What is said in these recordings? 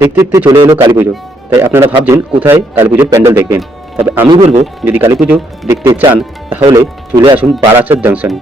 দেখতে দেখতে চলে এলো কালী পুজো তাই আপনারা ভাবছেন, কোথায় কালী পুজোর প্যান্ডেল দেখবেন? তবে আমি বলব, যদি কালী পুজো দেখতে চান, তাহলে চলে আসুন বারাসাত জাংশনে।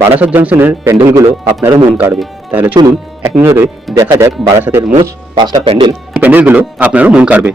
বারাসাত জাংশনের প্যান্ডেলগুলো আপনারও মন কাড়বে। তাহলে চলুন, এক মিনিটে দেখা যাক বারাসাতের মোট পাঁচটা প্যান্ডেল। প্যান্ডেলগুলো আপনারও মন কাড়বে।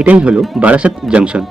এটাই হলো বারাসাত জাংশন।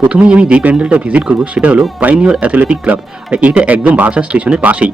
প্রথমেই আমি যেই প্যান্ডেলটা ভিজিট করব, সেটা হলো পাইনিয়র অ্যাথলেটিক ক্লাব আর এটা একদম বারাসাত স্টেশনের পাশেই।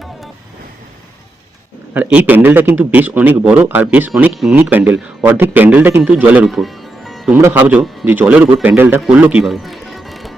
আর এই প্যান্ডেলটা কিন্তু বেশ অনেক বড় আর বেশ অনেক ইউনিক প্যান্ডেল। অর্ধেক প্যান্ডেলটা কিন্তু জলের উপর। তোমরা ভাবছ যে জলের উপর প্যান্ডেলটা করল কীভাবে?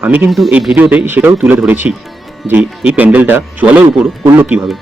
আমি কিন্তু এই ভিডিওতে সেটাও তুলে ধরেছি যে এই প্যান্ডেলটা জলের উপর করল কীভাবে।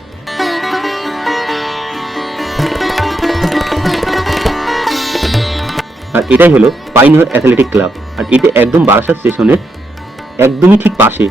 আর এটাই হলো পাইনিয়র অ্যাথলেটিক ক্লাব আর এটা একদম বারাসাত স্টেশনের একদমই ঠিক পাশে।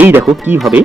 এই দেখো কীভাবে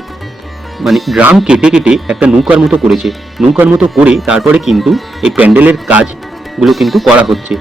মানে ড্রাম কেটে কেটে একটা নৌকার মতো করেছে। নৌকার মতো করে তারপরে কিন্তু এই প্যান্ডেলের কাজগুলো কিন্তু করা হচ্ছে।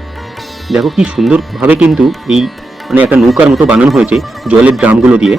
দেখো কি সুন্দরভাবে কিন্তু এই মানে একটা নৌকার মতো বানানো হয়েছে জলের ড্রামগুলো দিয়ে।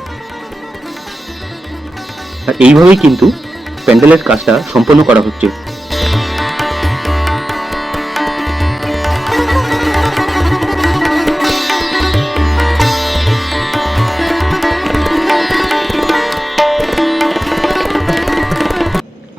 আর এইভাবেই কিন্তু প্যান্ডেলের কাজটা সম্পন্ন করা হচ্ছে।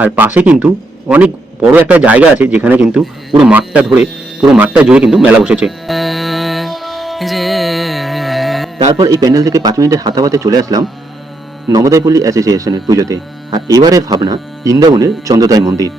আর পাশে কিন্তু অনেক বড় একটা জায়গা আছে যেখানে কিন্তু পুরো মাঠটা ধরে, পুরো মাঠটা জুড়ে কিন্তু মেলা বসেছে। তারপর এই প্যান্ডেল থেকে পাঁচ মিনিটের হাতাবাতে চলে আসলাম নবদয়পল্লী অ্যাসোসিয়েশনের পুজোতে। আর এবারের ভাবনা বৃন্দাবনের চন্দ্রদয় মন্দির।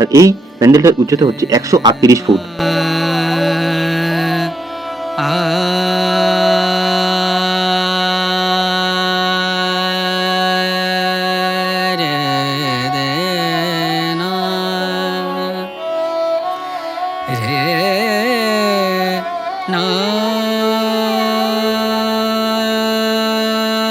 আর এই প্যান্ডেলটার উচ্চতা হচ্ছে একশো আটত্রিশ ফুট।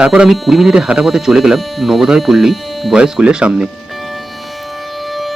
তারপর আমি কুড়ি মিনিটের হাঁটাপথে চলে গেলাম নবোদয় পল্লী বয়েজ স্কুলের সামনে।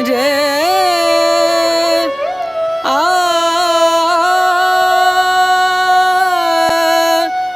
রে আ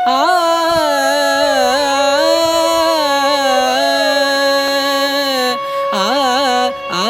আ আ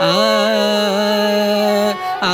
আ আ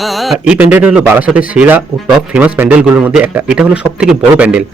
এই প্যান্ডেলটা হলো বারাসাতের সেরা ও টপ ফেমাস প্যান্ডেলগুলোর মধ্যে একটা। এটা হলো সব থেকে বড় প্যান্ডেল।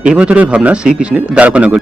আর এই বছরের ভাবনা শ্রীকৃষ্ণের দ্বারকানগর।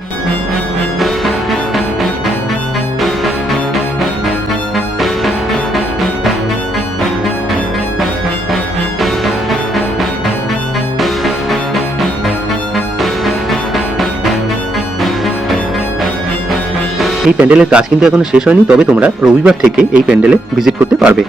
এই প্যান্ডেলের কাজ কিন্তু এখনও শেষ হয়নি, তবে তোমরা রবিবার থেকে এই প্যান্ডেলে ভিজিট করতে পারবে।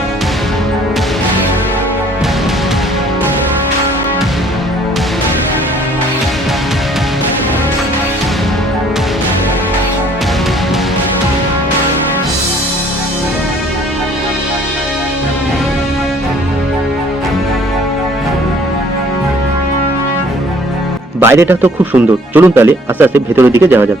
বাইরেটা তো খুব সুন্দর। চলুন তাহলে আস্তে আস্তে ভেতরের দিকে যাওয়া যাক।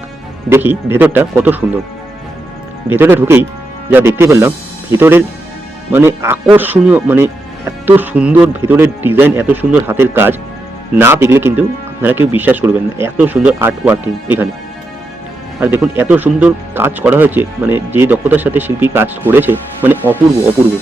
দেখি ভেতরটা কত সুন্দর। ভেতরে ঢুকেই যা দেখতে পেলাম, ভেতরের মানে আকর্ষণীয় মানে এত সুন্দর ভেতরের ডিজাইন এত সুন্দর হাতের কাজ, না দেখলে কিন্তু আপনারা কেউ বিশ্বাস করবেন না। এত সুন্দর আর্ট ওয়ার্কিং এখানে। আর দেখুন, এত সুন্দর কাজ করা হয়েছে মানে যে দক্ষতার সাথে শিল্পী কাজ করেছে মানে অপূর্ব অপূর্ব।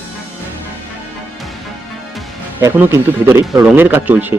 এখনও কিন্তু ভেতরে রঙের কাজ চলছে।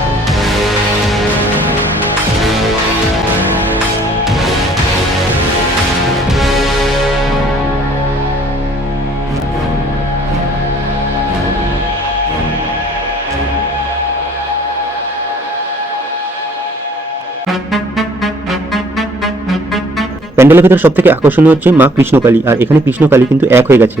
প্যান্ডেলের ভেতরে সব থেকে আকর্ষণীয় হচ্ছে মা কৃষ্ণকালী, আর এখানে কৃষ্ণকালী কিন্তু এক হয়ে গেছে।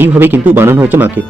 এইভাবে কিন্তু বানানো হয়েছে মাকে।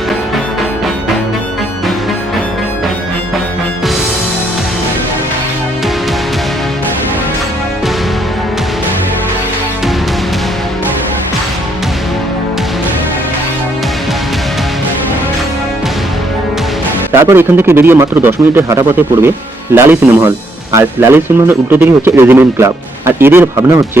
তারপর এখান থেকে বেরিয়ে মাত্র দশ মিনিটের হাঁটা পথে পড়বে লালি সিনেমা হল। আর লালি সিনেমা হলের উল্টো দিকে হচ্ছে রেজিমেন্ট ক্লাব। আর এদের ভাবনা হচ্ছে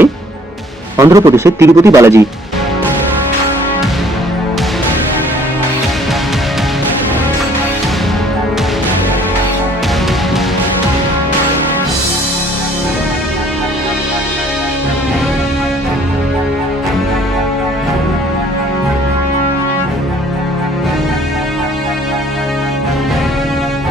অন্ধ্রপ্রদেশের তিরুপতি বালাজি।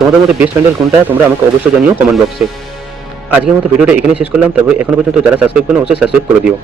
তোমাদের মধ্যে বেস্ট প্যান্ডেল কোনটা, তোমরা আমাকে অবশ্যই জানিও কমেন্ট বক্সে আজকের মতো ভিডিওটা এখানে শেষ করলাম, তবে এখনও পর্যন্ত যারা সাবস্ক্রাইব করেন, অবশ্যই সাবস্ক্রাইব করে দিও।